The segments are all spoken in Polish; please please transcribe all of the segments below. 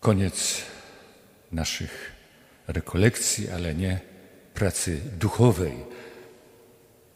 koniec naszych rekolekcji, ale nie pracy duchowej,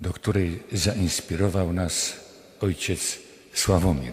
do której zainspirował nas ojciec Sławomir.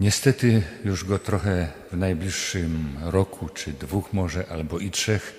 Niestety już go trochę w najbliższym roku, czy dwóch może, albo i trzech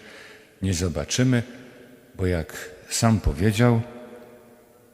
nie zobaczymy, bo jak sam powiedział,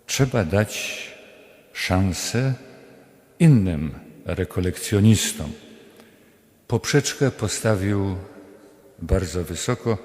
trzeba dać szansę innym rekolekcjonistom. Poprzeczkę postawił bardzo wysoko,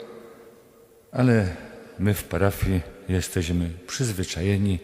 ale my w parafii jesteśmy przyzwyczajeni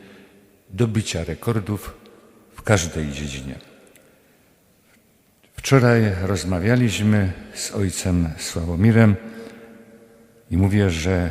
do bicia rekordów w każdej dziedzinie. Wczoraj rozmawialiśmy z ojcem Sławomirem i mówię, że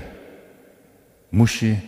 musi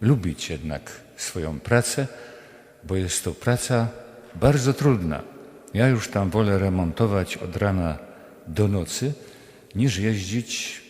lubić jednak swoją pracę, bo jest to praca bardzo trudna. Ja już tam wolę remontować od rana do nocy, niż jeździć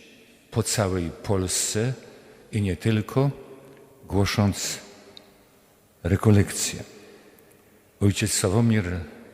po całej Polsce i nie tylko, głosząc rekolekcje. Ojciec Sławomir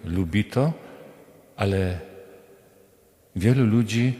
lubi to, ale wielu ludzi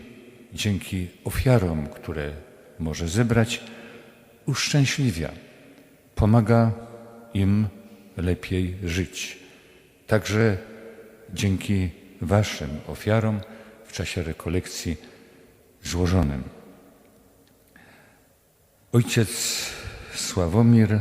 dzięki ofiarom, które może zebrać, uszczęśliwia, pomaga im lepiej żyć. Także dzięki Waszym ofiarom w czasie rekolekcji złożonym. Ojciec Sławomir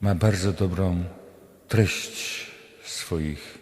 ma bardzo dobrą treść swoich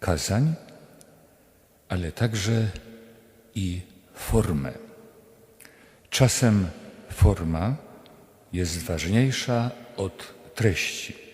kazań, ale także i formę. Czasem forma jest ważniejsza od treści.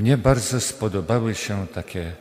Mnie bardzo spodobały się takie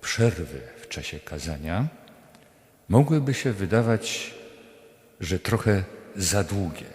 przerwy w czasie kazania. Mogłyby się wydawać, że trochę za długie,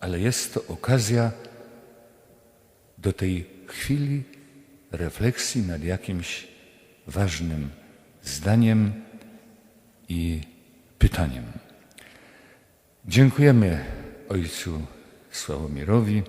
ale jest to okazja do tej chwili refleksji nad jakimś ważnym zdaniem i pytaniem. Dziękujemy Ojcu Sławomirowi.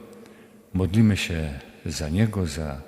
Modlimy się za niego, za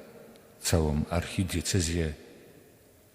całą archidiecezję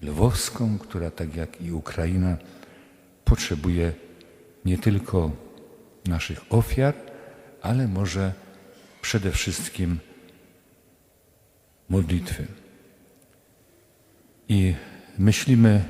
lwowską, która tak jak i Ukraina potrzebuje nie tylko naszych ofiar, ale może przede wszystkim modlitwy. I myślimy,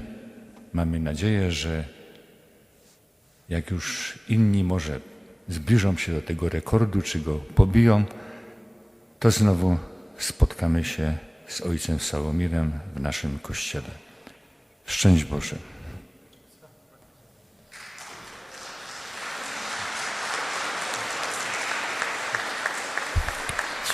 mamy nadzieję, że jak już inni może zbliżą się do tego rekordu, czy go pobiją, to znowu spotkamy się z Ojcem Sałomirem w naszym Kościele. Szczęść Boże.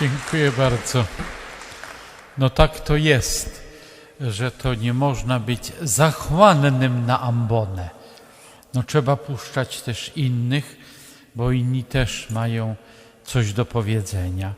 Dziękuję bardzo. No tak to jest, że to nie można być zachłannym na ambonę. No trzeba puszczać też innych, bo inni też mają coś do powiedzenia.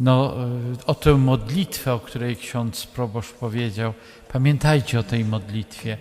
No, y, o tę modlitwę, o której ksiądz proboszcz powiedział, pamiętajcie o tej modlitwie.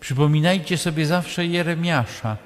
Przypominajcie sobie zawsze Jeremiasza.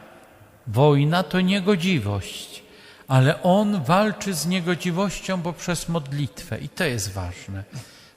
Wojna to niegodziwość, ale on walczy z niegodziwością poprzez modlitwę i to jest ważne.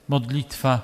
Modlitwa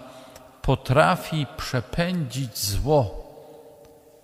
potrafi przepędzić zło,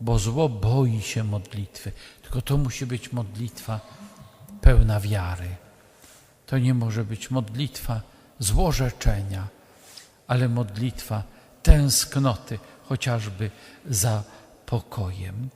bo zło boi się modlitwy. Tylko to musi być modlitwa pełna wiary. To nie może być modlitwa złorzeczenia, ale modlitwa tęsknoty, chociażby za pokojem.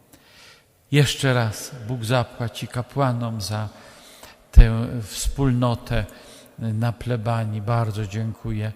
Jeszcze raz Bóg zapłaci kapłanom za tę wspólnotę na plebanii. Bardzo dziękuję.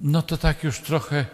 No to tak już trochę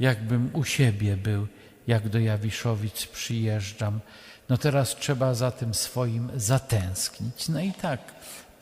jakbym u siebie był, jak do Jawiszowic przyjeżdżam. No teraz trzeba za tym swoim zatęsknić. No i tak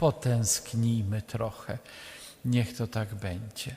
potęsknijmy trochę. Niech to tak będzie.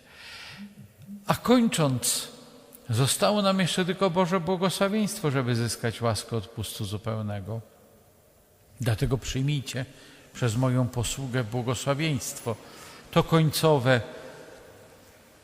A kończąc, zostało nam jeszcze tylko Boże błogosławieństwo, żeby zyskać łaskę odpustu zupełnego. Dlatego przyjmijcie przez moją posługę błogosławieństwo. To końcowe,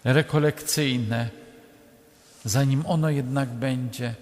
rekolekcyjne, zanim ono jednak będzie,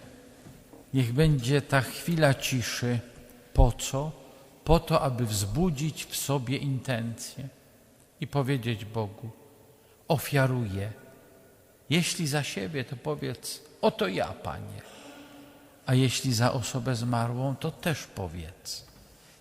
niech będzie ta chwila ciszy. Po co? Po to, aby wzbudzić w sobie intencje i powiedzieć Bogu: ofiaruję Jeśli za siebie, to powiedz: Oto ja, Panie. A jeśli za osobę zmarłą, to też powiedz.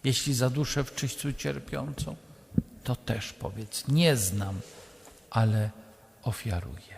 Jeśli za duszę w czyśćcu cierpiącą, to też powiedz. Nie znam, ale ofiaruję.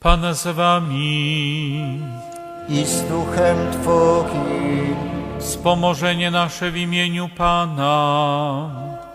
Pan z wami. I z duchem Twoim, Wspomożenie nasze w imieniu Pana.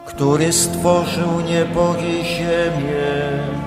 który stworzył niebo i ziemię.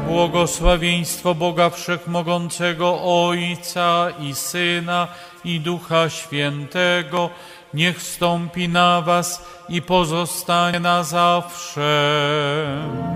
Błogosławieństwo Boga Wszechmogącego, Ojca i Syna i Ducha Świętego, niech stąpi na was i pozostanie na zawsze.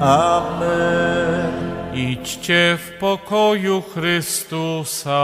Amen. Idźcie w pokoju Chrystusa.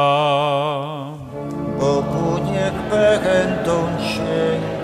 Bogu niech będą dzięki.